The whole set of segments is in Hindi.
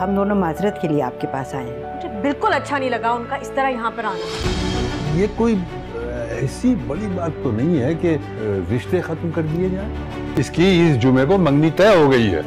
हम दोनों माजरत के लिए आपके पास आए हैं। मुझे बिल्कुल अच्छा नहीं लगा उनका इस तरह यहाँ पर आना। ये कोई ऐसी बड़ी बात तो नहीं है कि रिश्ते खत्म कर दिए जाए। इसकी इस जुमे को मंगनी तय हो गई है।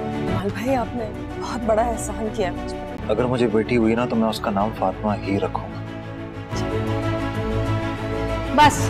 भाई आपने बहुत बड़ा एहसान किया। है अगर मुझे बेटी हुई ना तो मैं उसका नाम फातिमा ही रखूँगा। बस।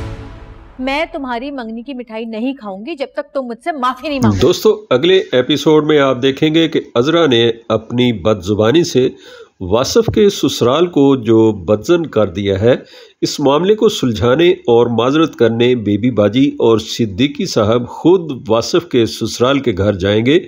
मैं तुम्हारी मंगनी की मिठाई नहीं खाऊँगी जब तक तुम मुझसे माफ़ी नहीं मांगो दोस्तों, अगले एपिसोड में आप देखेंगे कि अजरा ने अपनी बदजुबानी से वासफ के ससुराल को जो बदजन कर दिया है, इस मामले को सुलझाने और माजरत करने बेबी बाजी और सिद्दीकी साहब खुद वासफ के ससुराल के घर जाएँगे।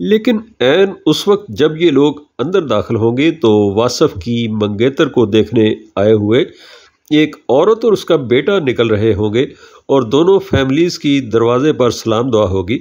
लेकिन एन उस वक्त जब ये लोग अंदर दाखिल होंगे तो वासफ की मंगेतर को देखने आए हुए एक औरत और उसका बेटा निकल रहे होंगे और दोनों फैमिलीज़ की दरवाजे पर सलाम दुआ होगी।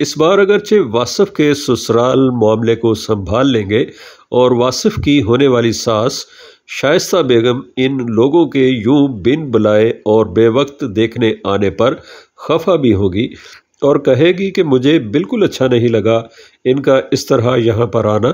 इस बार अगरचे वासफ के ससुराल मामले को संभाल लेंगे और वासफ की होने वाली सास शाइस्ता बेगम इन लोगों के यूँ बिन बुलाए और बेवक्त देखने आने पर खफा भी होगी और कहेगी कि मुझे बिल्कुल अच्छा नहीं लगा, इनका इस तरह यहाँ पर आना।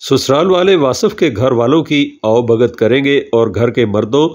ससुराल वाले वासफ के घर वालों की आओ भगत करेंगे और घर के मर्दों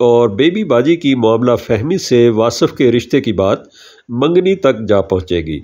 और बेबी बाजी की मामला फहमी से वासफ के रिश्ते की बात मंगनी तक जा पहुँचेगी।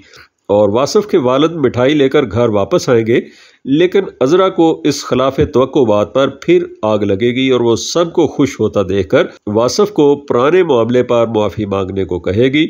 और वासफ के वालद मिठाई लेकर घर वापस आएँगे, लेकिन अजरा को इस खिलाफ तो बात पर फिर आग लगेगी और वो सबको खुश होता देखकर वासफ को पुराने मामले पर मुआफ़ी मांगने को कहेगी।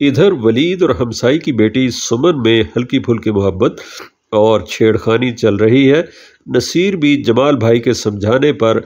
इधर वलीद और हमसाई की बेटी सुमन में हल्की फुल्की मोहब्बत और छेड़खानी चल रही है। नसीर भी जमाल भाई के समझाने पर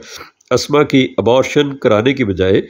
असमा की अबॉर्शन कराने की बजाय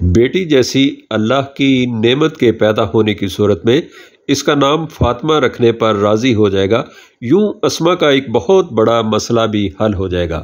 बेटी जैसी अल्लाह की नेमत के पैदा होने की सूरत में इसका नाम फातिमा रखने पर राज़ी हो जाएगा। यूँ असमा का एक बहुत बड़ा मसला भी हल हो जाएगा।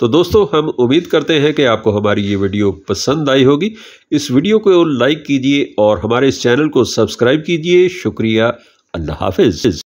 तो दोस्तों, हम उम्मीद करते हैं कि आपको हमारी ये वीडियो पसंद आई होगी। इस वीडियो को लाइक कीजिए और हमारे इस चैनल को सब्सक्राइब कीजिए। शुक्रिया। अल्लाह हाफिज़।